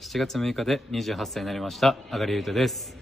7月6日で28歳になりましたあがりゆうとです、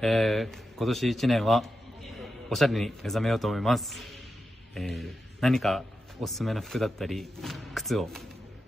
えー今年1年はおしゃれに目覚めようと思います、えー何かおすすめの服だったり靴を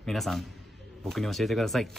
皆さん僕に教えてください。よ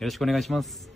ろしくお願いします。